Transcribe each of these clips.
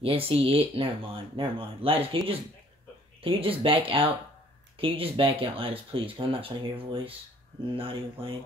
Yes, he it. Never mind. Never mind. Lattice, can you just can you just back out? Can you just back out, Lattice, please? Cause I'm not trying to hear your voice. Not even playing.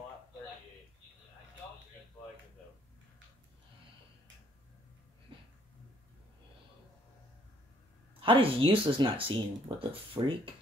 How does useless not see him? What the freak?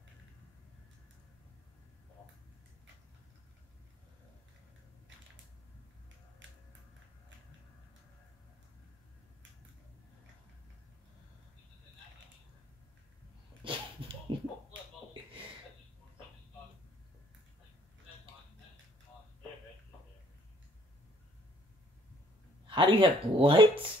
How do you have what?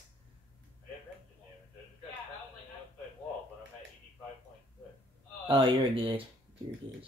Oh, you're good. You're good.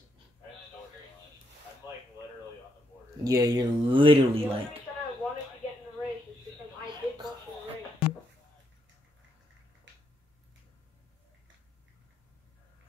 Yeah, you're literally like. reason I wanted to get in the race is because I did most of the race.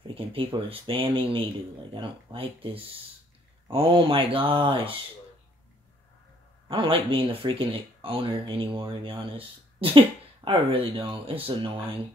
Freaking people are spamming me, dude. Like, I don't like this. Oh my gosh. I don't like being the freaking owner anymore, to be honest. I really don't. It's annoying.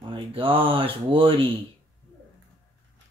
My gosh, Woody.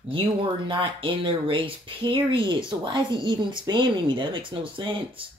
You were not in the race, period. So why is he even spamming me? That makes no sense.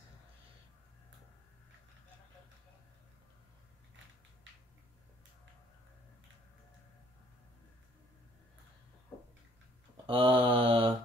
Uh,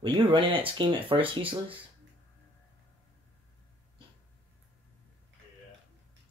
were you running that scheme at first, useless?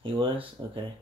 He was okay.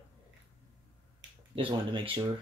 Just wanted to make sure.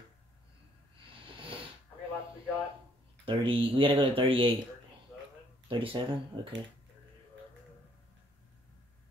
How many laps we got? Thirty. We gotta go to thirty-eight. 37? Thirty-seven. Okay. 38.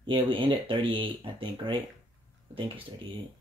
Yeah, we end at thirty-eight. I think, right? I think it's thirty-eight.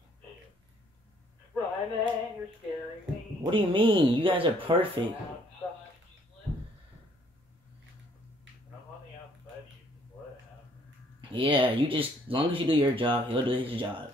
You're scaring me. What do you mean? You guys are perfect. Outside. I'm on the outside, you just let it happen. Yeah, you just as long as you do your job, he'll do his job.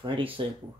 Pretty simple.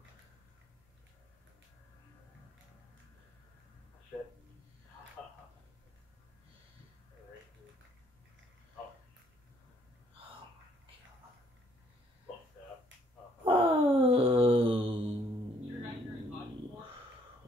Oh.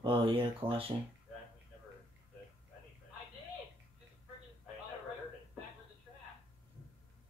Oh yeah, caution. Jack, we never said anything. I did. I never heard it.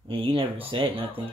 You never said nothing.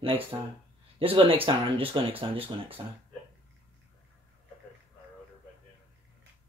Next time. Just go next time. I'm just go next time. Just go next time.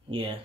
Yeah.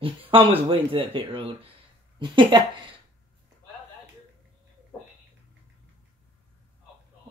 I was waiting to that pit road.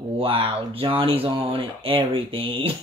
wow, Johnny's on and everything.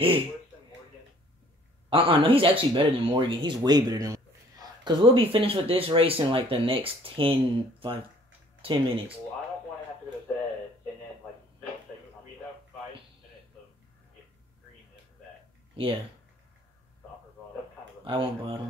Worse than Morgan. uh-uh, no, he's actually better than Morgan. He's way better than Because we'll be finished with this race in like the next 10, 5, 10 minutes. Well, I don't want to have to go to bed and then like we have five minutes of green into that Yeah, soccer ball. That's kind of I won't bottom.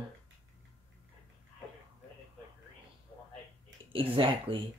minutes of green flag. Exactly.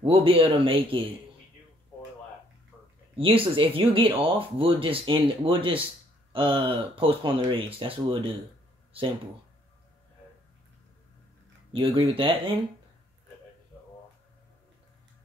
We'll be able to make it. We do four laps per minute. Useless. If you get off, we'll just end. We'll just uh postpone the race. That's what we'll do. Simple. You agree with that then?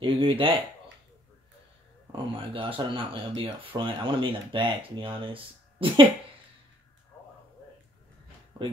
Do you agree with that? Oh my gosh, I do not want to be up front. I want to be in the back, to be honest. well,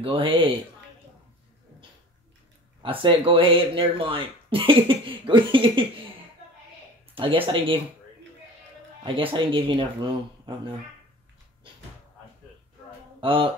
go ahead. I said go ahead. Never mind. I guess I didn't give. I guess I didn't give you enough room. I don't know. Uh,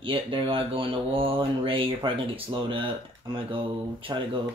yep, there I go in the wall, and Ray, you're probably gonna get slowed up. I'm gonna go try to go.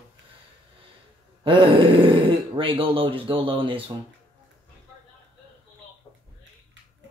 Ray, go low. Just go low in this one.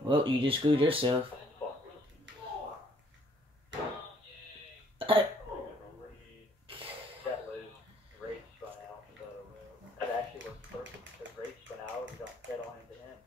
Well, you just screwed yourself. That was race spun out. So that actually worked perfect because race spun out and got head on into him. I got loose, honestly.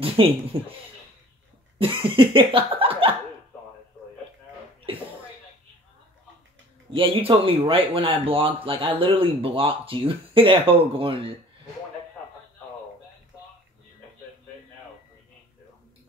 Yeah, you told me right when I blocked. Like I literally blocked you that whole corner.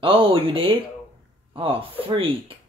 Oh. You did? Oh, freak.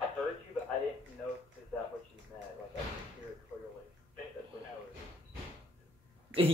I heard you, but I didn't know that what you meant. Like I hear it clearly.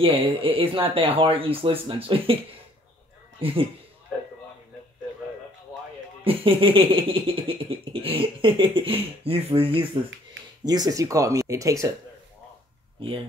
Yeah, it, it's not that hard. You useless, useless, useless. You caught me. It takes a yeah.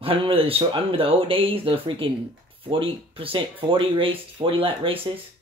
I remember the short. I remember the old days. The freaking forty percent, forty race, forty lap races.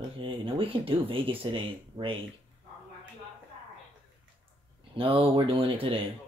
Okay, now we can do Vegas today, Ray. No, we're doing it today.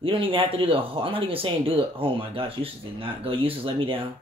We don't even have to do the whole. I'm not even saying do the. Oh my gosh, Eustace did not go. Eustace, let me down.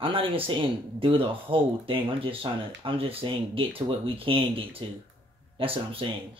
I'm not even saying do the whole thing. I'm just trying to. I'm just saying get to what we can get to. That's what I'm saying.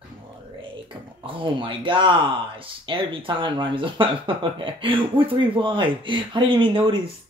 Come on, Ray. Come on. Oh my gosh. Every time is on my phone. We're three wide. I didn't even notice.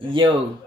Yo.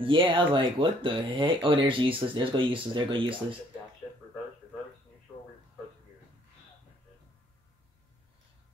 Yeah, I was like, what the heck? Oh, there's useless. There's go useless. There go useless. Shift, down, shift, reverse, reverse, neutral, reverse gear.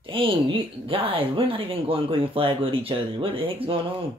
Dang, you guys, we're not even going green flag with each other. What the heck's going on?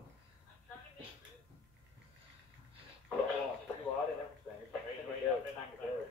Pretty wide and everything. It's Wait, kinda wait, good, I've been kinda good.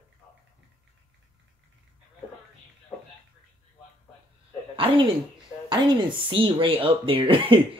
I didn't even- I didn't even see Ray up there.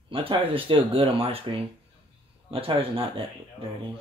My tires are still good on my screen. My tires are not that dirty.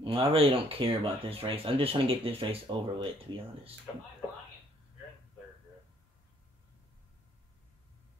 Well, I really don't care about this race. I'm just trying to get this race over with, to be honest. Right?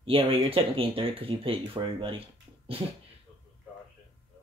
Yeah, Ray, you're technically in third because you pitted before everybody. Useless with caution, so.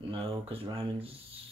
No, because Ryman's.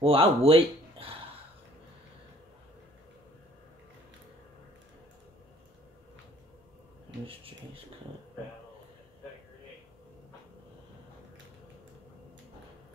Well, I would. Miss Chase cut. Battle integrity.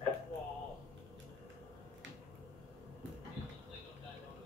That wall.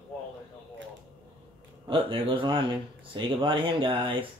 Wall or no wall. Oh, there goes Ryman. Say goodbye to him, guys.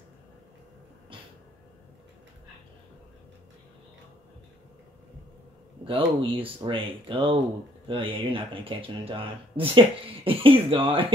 Go, use Ray. Go. Oh yeah, you're not gonna catch him in time. He's gone.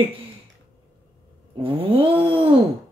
Woo!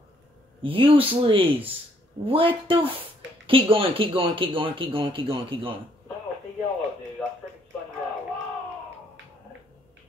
Useless. What the? F- keep going. Keep going. Keep going. Keep going. Keep going. Keep going. Oh, the yellow dude, I freaking spun you out.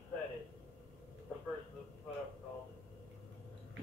Said it. The first to put up call.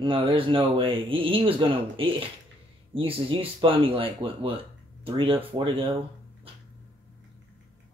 No, there's no way. He he was gonna. He, useless. You spun me like what? What? Three to four to go.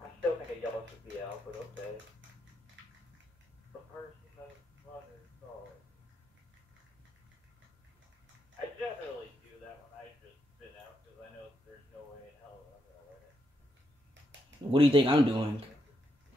I still think a yellow should be out, but okay. The person that runner call. I generally do that when I just spin out because I know there's no way in hell I'm gonna win it. What do you think I'm doing?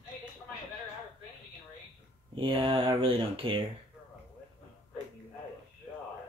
Hey, this might be a better hour finishing in race. Yeah, I really don't care. For my win, though. Hey, you had a shot.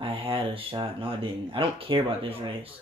I had a shot. No, I didn't. I don't care about this race.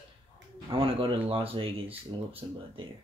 I want to go to Las Vegas and whoop some butt there.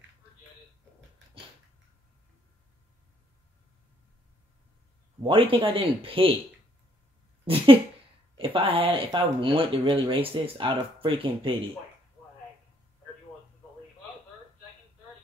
Why do you think I didn't pick? if I had, if I wanted to really race this, I'd have freaking pitted. White flag. Everyone's in the lead. Well, third, second, third,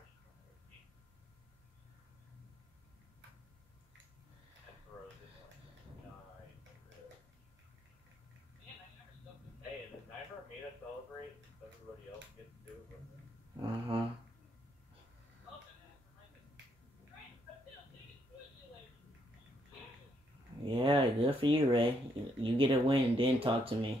good for you, Ray. You- get a win then talk to me.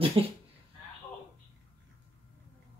Ouch. Hey,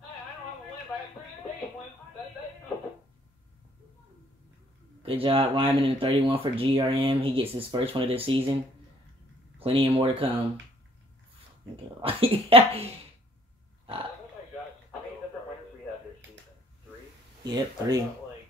I don't have a win, but I have three state wins. That, that's Good job, Ryman in 31 for GRM. He gets his first one of the season. Plenty of more to come. Uh, How many different winners we have this season? Three? yep, three. Not like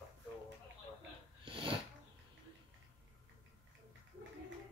a goal on the front.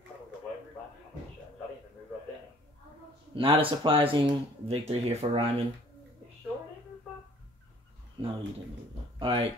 That was a wet last time I checked. I didn't even move up any. Not a surprising victory here for Ryman. You sure I didn't move up? No, you didn't move up. All right.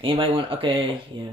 Anybody want? Okay, yeah.